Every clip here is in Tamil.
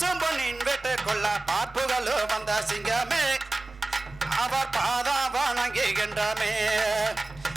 பசும்பொன்னின் வெட்டு கொள்ள பார்ப்புகளோ வந்த சிங்கமே. அவர் பாதம் வணங்குகின்றமே.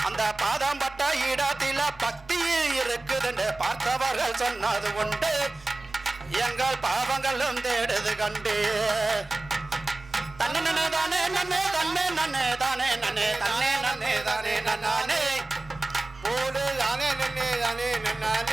அந்த பாதம் பட்ட இடத்தில பக்தி இருக்குதுன்னு பார்த்தவர்கள் சொன்னது உண்டு. எங்கள் பாவங்களும் தேடுது கண்டு. தன்னே தானே நன்னே தன்னே நன்னே தானே நன்னே தன்னே நன்னே தானே நன்னானே. போடு தானே நன்னே தானே நன்னானே.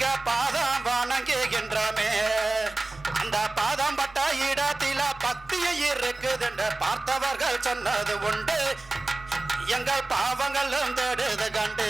அங்க பாதம் வணங்குகின்றமே அந்த பாதம் பட்ட இடத்தில பக்தியை இருக்குதுன்னு பார்த்தவர்கள் சொன்னது உண்டு. எங்கள் பாவங்களும் தேடுது கண்டு.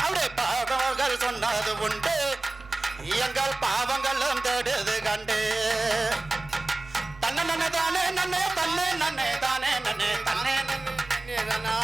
அப்படியே பாவங்கள் சொன்னது உண்டு. எங்கள் பாவங்களும் தேடுது கண்டு. தன்னை நன்னே தானே நன்னே தன்னே நன்னே தானே நன்னே தன்னே நன்னே தானா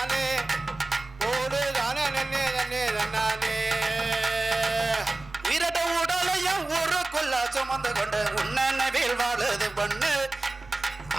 ஊருக்குள்ள சுமந்து கொண்டு உன்னவில் வாழுது பொண்ணு.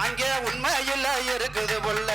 அங்கே உண்மையில் இருக்குது உள்ள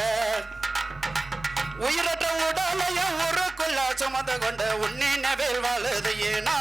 உயிரற்ற உடலையும் ஊருக்குள்ள சுமந்து கொண்டு உன்னினவில் வாழுது ஏனோ.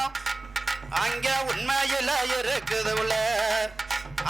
அங்கே உண்மையில் இருக்குது உள்ள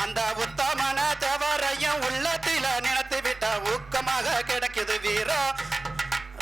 அந்த உத்தமன தவறையும் உள்ளத்தில நினைத்து விட்டா ஊக்கமாக கிடைக்குது வீரோ.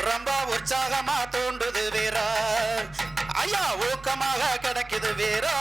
ரொம்ப உற்சாகமா தோண்டுது வீரா. ஐயா ஊக்கமாக கிடைக்குது வீரா.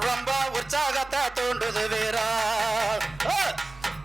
ரொம்ப உற்சாகத்தை தோன்றுது வீரா ஓ!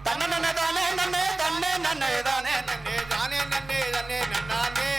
தானே நன்னே தன்னே நன்னே தானே நன்னே. நன்னே தானே நன்னே தன்னே நன்னானே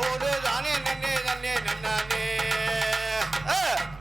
ஓடு தானே நன்னே தன்னே நன்னானே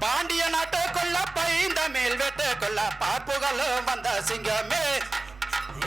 பாண்டிய பாண்டிய கொள்ள பைந்த மேல் வெட்டு கொள்ள பார்ப்புகளும் வந்த சிங்கமே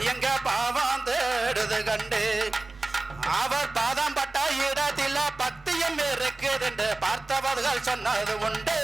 எங்க பாவம் தேடுது கண்டு அவர் பாதம் பட்ட இடத்தில பக்தியும் இருக்குதுன்னு பார்த்தவர்கள் சொன்னது உண்டு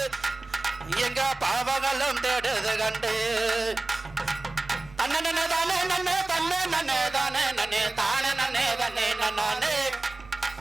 எங்க பாவங்களும் தேடுது கண்டு. தன்னே தானே நன்னே தன்னே நன்னே தானே நன்னே தானே நன்னே தன்னே நன்னானே.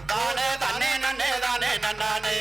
தானே தன்னே நன்னே தானே நன்னானே.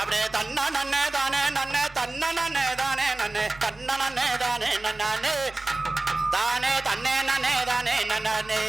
அப்படியே தன்னா நன்னே தானே நன்னே தன்ன நன்னே தானே நன்னே தன்ன நன்னே தானே நன்னானே. தானே தன்னே நன்னே தானே நன்னானே.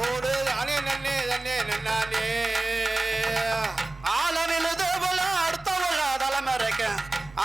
ஓடு தானே நன்னே தன்னே நன்னானே. ஆலவிழுது உள்ள அடுத்த தளம் தலம் இருக்க.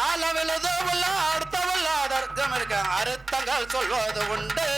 ஆலவிழுது உள்ள அடுத்தவள்ள தர்க்கம் இருக்க. அறுத்தங்கள் சொல்வது உண்டு.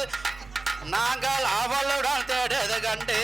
நாங்கள் அவளுடன் தேடுது கண்டு.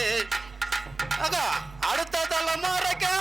அடுத்த தலைமுறைக்கு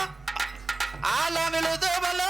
ஆலம் விழுது உள்ள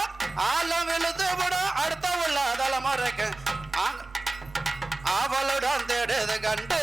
ஆலம் விழுது விட அடுத்த உள்ள தலைமுறைக்கு அவளுடன் தேடுது கண்டு.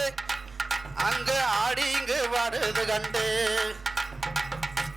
அங்கு ஆடி இங்கு வருது கண்டு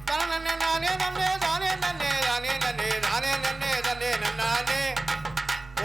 தன்னே நானே நன்னே தானே நன்னே தானே நன்னே தானே நன்னே தன்னே நன்னானே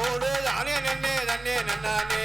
ஓடு தானே நன்னே தன்னே நன்னானே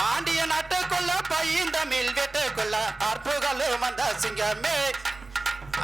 பாண்டிய நாட்டுக்குள்ள பையந்த மில் வீட்டுக்குள்ள அற்புகள் வந்த சிங்கமே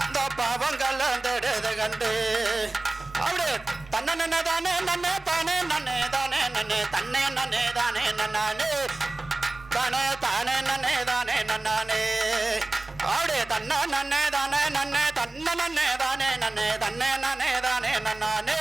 அந்த பாவங்கள் தேடுது கண்டு அப்படியே தன்னை நன்னே தானே நன்னே தானே நன்னே தானே நன்னே தன்னே நன்னே தானே நன்னானே தானே தானே நன்னே தானே நன்னானே. அப்படியே தன்ன நன்னே தானே நன்னே தன்ன நன்னே தானே நன்னே தன்னே நன்னே தானே நன்னானே.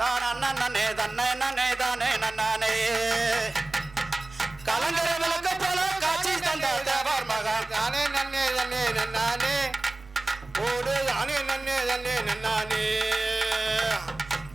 தான நன்னே தன்னே நன்னே தானே நன்னானே. கலங்கர விளக்கு போல காட்சி தந்த தேவர் மகன். தானே நன்னே தன்னே நன்னானே. ஓடு தானே நன்னே தன்னே நன்னானே.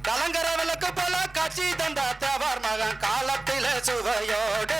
கலங்கர விளக்கு போல காட்சி தந்த தேவர் மகன். காலத்திலே சுவையோடு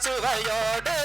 சுவையோடு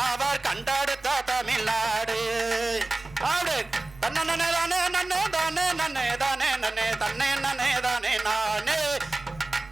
அவர் கண்டெடுத்த தமிழ்நாடு அப்படி தன்னை தானே நன்னே தானே நன்னே தானே நன்னே தன்னே நன்னே தானே நானே.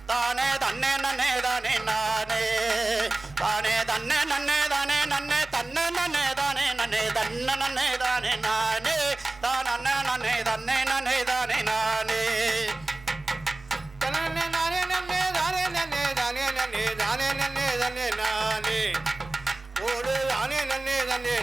தானே தன்னே நன்னே தானே நானே.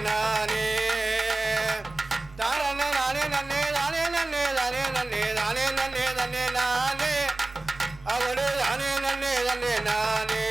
நானே தானே நானே நன்னே தானே நன்னே தானே நன்னே தானே நன்னே தன்னே நானே அவளு தானே நன்னே தன்னே நானே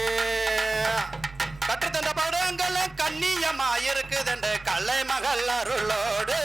கற்று தந்த படங்களும் கண்ணியமா இருக்குதுண்டு கல்லை மகள் அருளோடு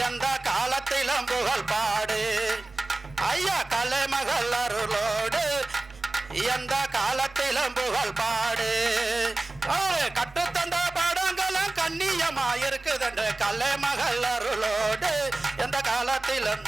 எந்த காலத்திலும் புகழ் பாடு ஐயா கலை மகள் அருளோடு எந்த காலத்திலும் புகழ் பாடு இருக்குதுண்டு கலை மகள் அருளோடு எந்த காலத்திலும்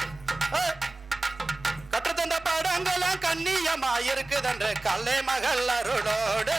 கற்றுத்தந்த படங்களும் கண்ணியமா இருக்குதென்று கலை மகள் அருளோடு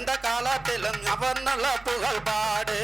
எந்த காலத்திலும் அவர் நல்ல புகழ் பாடு.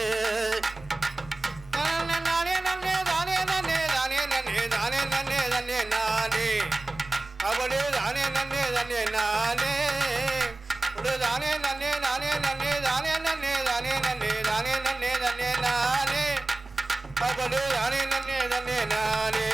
நானே யானே நன்னே நன்னே நானே.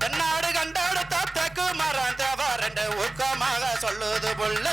தன்னாடு கண்டாடு தக்கு மரம் தேவர் ஊக்கமாக சொல்லுது புள்ள.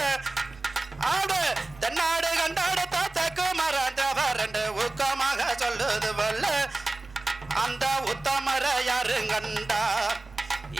ஆடு தன்னாடு கண்டாடு தக்கு மரம் தேவர் ஊக்கமாக சொல்லுது புள்ள. அந்த உத்தமர யாரு கண்டா?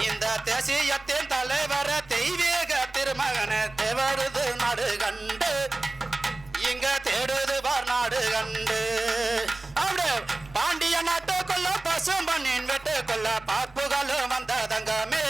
இந்த தேசியத்தின் தலைவர தெய்வீக திருமகன தேவருது நாடு கண்ட? பசும்பண்ணின் வெட்டுக்குள்ள பார்ப்புகளும் வந்த தங்கமே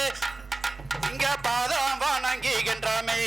இங்க பாதம் வணங்குகின்றமே.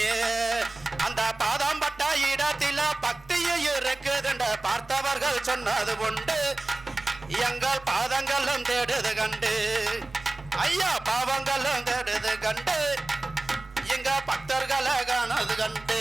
அந்த பாதம் பட்ட இடத்தில பக்தியும் இருக்குதுன்ற பார்த்தவர்கள் சொன்னது உண்டு. எங்கள் பாதங்களும் தேடுது கண்டு. ஐயா பாவங்களும் தேடுது கண்டு. இங்க பக்தர்களை காணது கண்டு.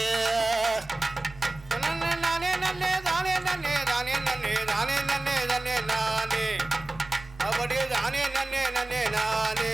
நானே.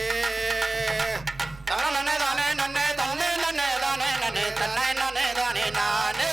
தானே தானே நன்னே தானே நன்னே தானே நன்னே தன்னை நானே தானே நானே.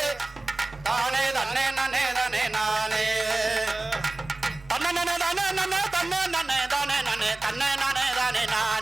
தானே தன்னே நன்னே தானே நானே. தன்னை தானே நன்னே தன்னை நன்னே தானே நன்னே தன்னை நானே தானே நானே.